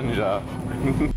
crunch.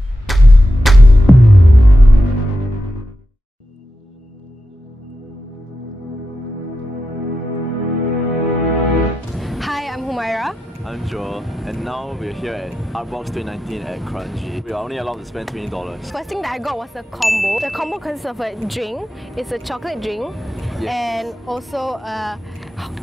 Hi, I'm Humaira. I'm Joel, and now we're here at Artbox 2019 at Kranji. We are only allowed to spend $20. First thing that I got was a combo. The combo consists of a drink. It's a chocolate drink Yes. and also a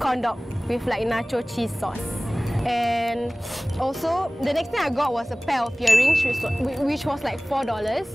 corn dog with like nacho cheese sauce. And also, the next thing I got was a pair of earrings, which was, which was like four dollars.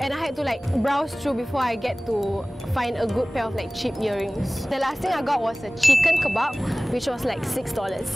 And I had to like browse through before I get to find a good pair of like cheap earrings. The last thing I got was a chicken kebab, which was like six dollars.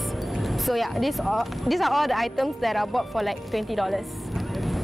So yeah, these are these are all the items that I bought for like twenty dollars.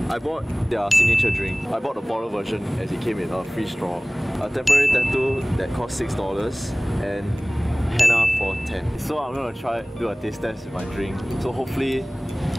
I bought their signature drink. I bought the bottle version as it came in a free straw. A temporary tattoo that cost $6 and henna for 10 So I'm gonna try do a taste test with my drink. So hopefully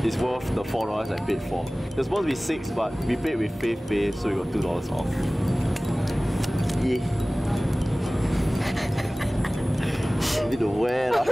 it's worth the $4 I paid for. It was supposed to be 6 but we paid with Fave Pay so we got $2 off. Yeah. Need to wear lah.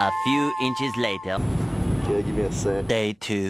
A few inches later, Okay, give me a sec. day two,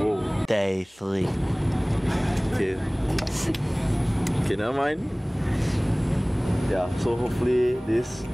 Whoa. day three. Okay. Okay, never mind. Yeah, so hopefully this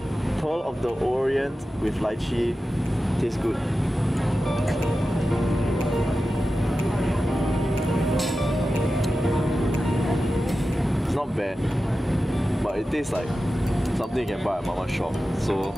Pearl of the Orient with lychee tastes good. It's not bad, but it tastes like something you can buy at Mama Shop. So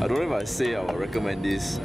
I don't know if I say I would recommend this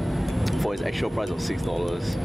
for its actual price of six dollars.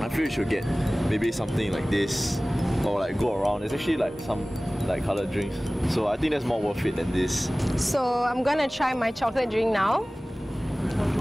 I feel you should get maybe something like this or like go around. There's actually like some like colored drinks. So I think that's more worth it than this. So I'm gonna try my chocolate drink now.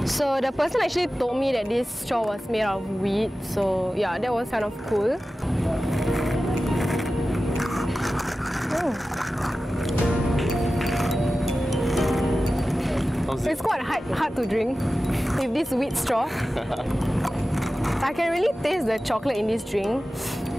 So the person actually told me that this straw was made of wheat. So yeah, that was kind of cool. Hmm. It? It's quite hard, hard to drink with this wheat straw. I can really taste the chocolate in this drink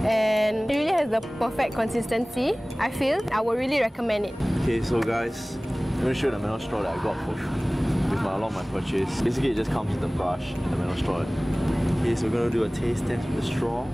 and it really has the perfect consistency. I feel I would really recommend it. Okay, so guys, let me show you the metal straw that I got for with my along my purchase. Basically, it just comes with the brush and the metal straw. Okay, so we're gonna do a taste test with the straw.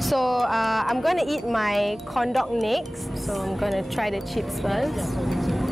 So uh, I'm gonna eat my corn dog next. So I'm gonna try the chips first.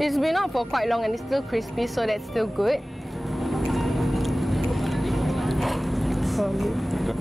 It's been out for quite long and it's still crispy, so that's still good.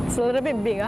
It's a little bit big.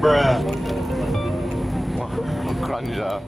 Wow, crunch ah.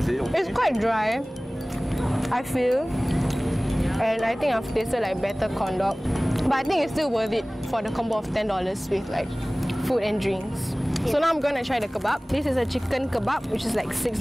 Is it okay? It's quite dry, I feel. And I think I've tasted like better corn dog. But I think it's still worth it for the combo of $10 with like food and drinks. So now I'm gonna try the kebab. This is a chicken kebab, which is like $6.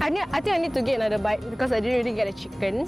I, need, I think I need to get another bite because I didn't really get a chicken.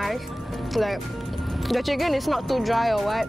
Nice. Like the chicken is not too dry or what,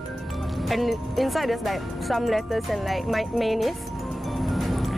and inside there's like some lettuce and like my mayonnaise,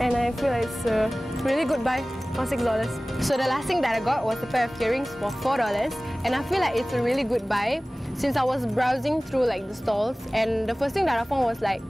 and I feel like it's a really good buy for six dollars. So the last thing that I got was a pair of earrings for four dollars, and I feel like it's a really good buy since I was browsing through like the stalls, and the first thing that I found was like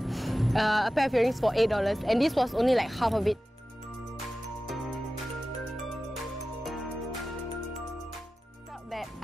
uh, a pair of earrings for eight dollars, and this was only like half of it.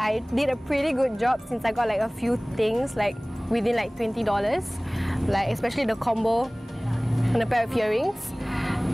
I did a pretty good job since I got like a few things like within like twenty dollars, like especially the combo and a pair of earrings,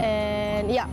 and yeah.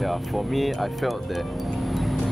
Yeah, for me, I felt that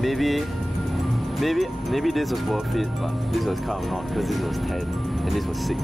maybe, maybe, maybe this was worth it, but this was kind of not because this was ten and this was six.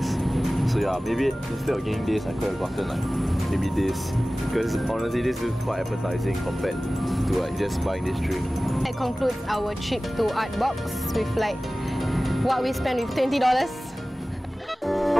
So yeah, maybe instead of getting this, I could have gotten like maybe this because honestly, this is quite appetizing compared to like just buying this drink. That concludes our trip to Artbox with like what we spent with twenty dollars. Bye.